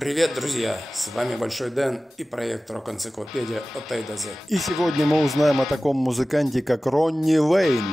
Привет, друзья! С вами Большой Дэн и проект Рок-энциклопедия от A до Z. И сегодня мы узнаем о таком музыканте, как Ронни Вейн.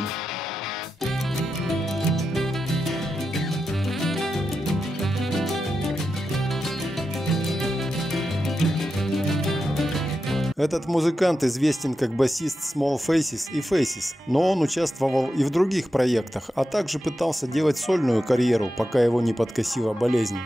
Этот музыкант известен как басист Small Faces и Faces, но он участвовал и в других проектах, а также пытался делать сольную карьеру, пока его не подкосила болезнь.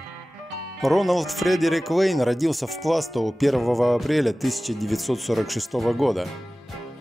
Роналд Фредерик Вейн родился в Пластоу 1 апреля 1946 года.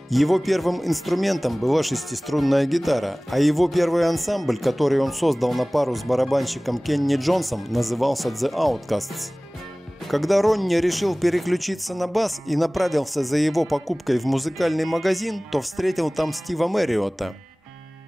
Его первым инструментом была шестиструнная гитара, а его первый ансамбль, который он создал на пару с барабанщиком Кенни Джонсом, назывался The Outcasts. Когда Ронни решил переключиться на бас и направился за его покупкой в музыкальный магазин, то встретил там Стива Мэриота.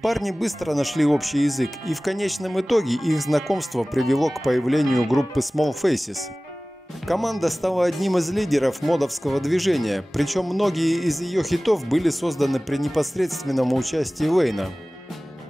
Парни быстро нашли общий язык, и в конечном итоге их знакомство привело к появлению группы Small Faces. Команда стала одним из лидеров модовского движения, причем многие из ее хитов были созданы при непосредственном участии Уэйна.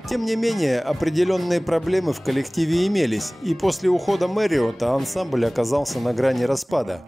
Тем не менее, определенные проблемы в коллективе имелись, и после ухода Мэриота ансамбль оказался на грани распада.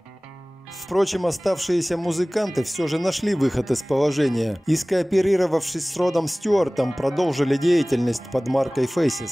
Впрочем, оставшиеся музыканты все же нашли выход из положения и, скооперировавшись с Родом Стюартом, продолжили деятельность под маркой Faces.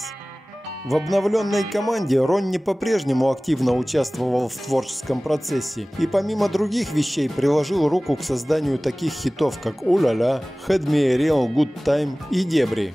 В обновленной команде Ронни по-прежнему активно участвовал в творческом процессе и помимо других вещей приложил руку к созданию таких хитов, как «Уля-ля», «Had Me a Real Good Time» и «Дебри».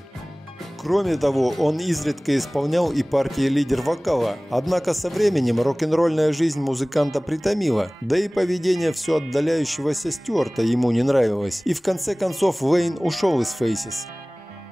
Кроме того, он изредка исполнял и партии лидер вокала, однако со временем рок-н-ролльная жизнь музыканта притомила, да и поведение все отдаляющегося Стюарта ему не нравилось, и в конце концов Вейн ушел из Faces.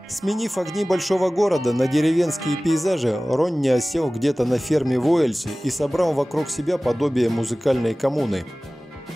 Сменив огни большого города на деревенские пейзажи, Ронни осел где-то на ферме в Уэльсе и собрал вокруг себя подобие музыкальной коммуны.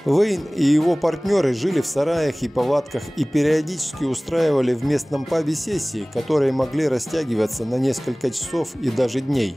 Вейн и его партнеры жили в сараях и палатках и периодически устраивали в местном пабе сессии, которые могли растягиваться на несколько часов и даже дней.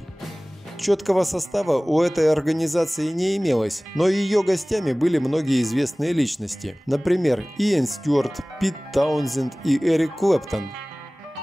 Четкого состава у этой организации не имелось, но ее гостями были многие известные личности. Например, Иэн Стюарт, Пит Таунзенд и Эрик Клэптон.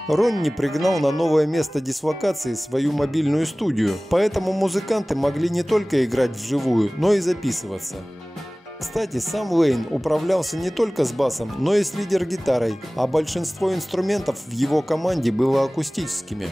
Ронни пригнал на новое место дислокации свою мобильную студию, поэтому музыканты могли не только играть вживую, но и записываться. Кстати, сам Уэйн управлялся не только с басом, но и с лидер-гитарой, а большинство инструментов в его команде было акустическими.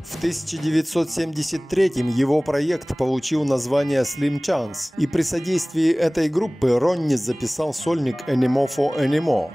В 1973 его проект получил название Slim Chance, и при содействии этой группы Ронни записал сольник Anymore for Anymore.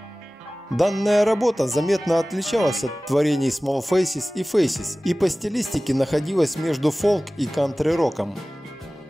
Данная работа заметно отличалась от творений Small Faces и Faces и по стилистике находилась между фолк и кантри-роком.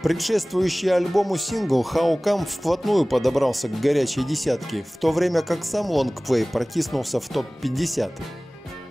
Предшествующий альбому сингл «How Come» вплотную подобрался к горячей десятке, в то время как сам лонгплей протиснулся в топ-50.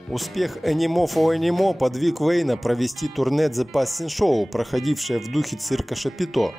Успех Animo for Animo подвиг Вейна провести турне The Passing Show, проходившее в духе цирка Шапито.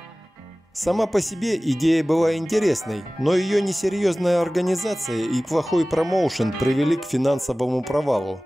Сама по себе идея была интересной, но ее несерьезная организация и плохой промоушен привели к финансовому провалу.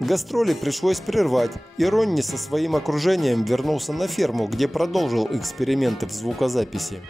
Гастроли пришлось прервать, и Ронни со своим окружением вернулся на ферму, где продолжил эксперименты в звукозаписи.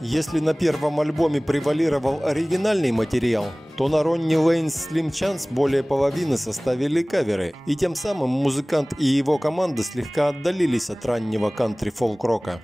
Если на первом альбоме превалировал оригинальный материал, то на Ронни Уэйнс Slim Chance более половины составили каверы, и тем самым музыкант и его команда слегка отдалились от раннего кантри-фолк-рока.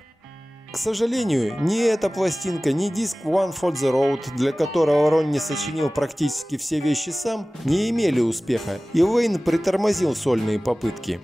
К сожалению, ни эта пластинка, ни диск One for the Road, для которого Ронни сочинил практически все вещи сам, не имели успеха, и Уэйн притормозил сольные попытки.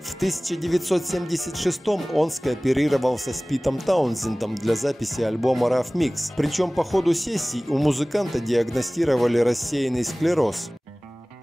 В 1976 он скооперировался с Питом Таунзендом для записи альбома Rough Mix, причем по ходу сессий у музыканта диагностировали рассеянный склероз.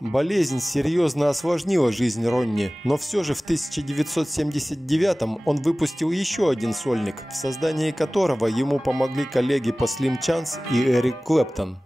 Болезнь серьезно осложнила жизнь Ронни, но все же в 1979 он выпустил еще один сольник, в создании которого ему помогли коллеги по Slim Chance и Эрик Клэптон.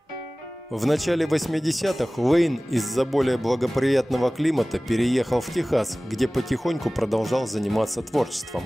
В начале 80-х Уэйн из-за более благоприятного климата переехал в Техас, где потихоньку продолжал заниматься творчеством.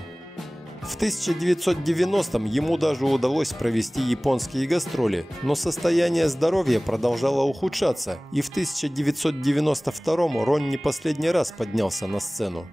В 1990-м ему даже удалось провести японские гастроли, но состояние здоровья продолжало ухудшаться, и в 1992-м Ронни последний раз поднялся на сцену.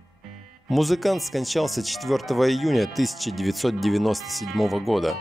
Музыкант скончался 4 июня 1997 года.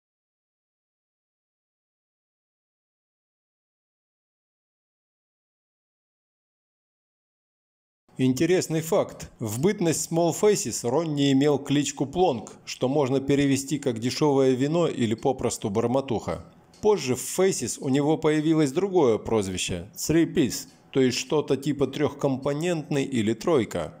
Интересный факт. В бытность Small Faces Ронни имел кличку Плонг, что можно перевести как дешевое вино или попросту барматуха. Позже в Faces у него появилось другое прозвище – Three Piece, то есть что-то типа трехкомпонентный или тройка.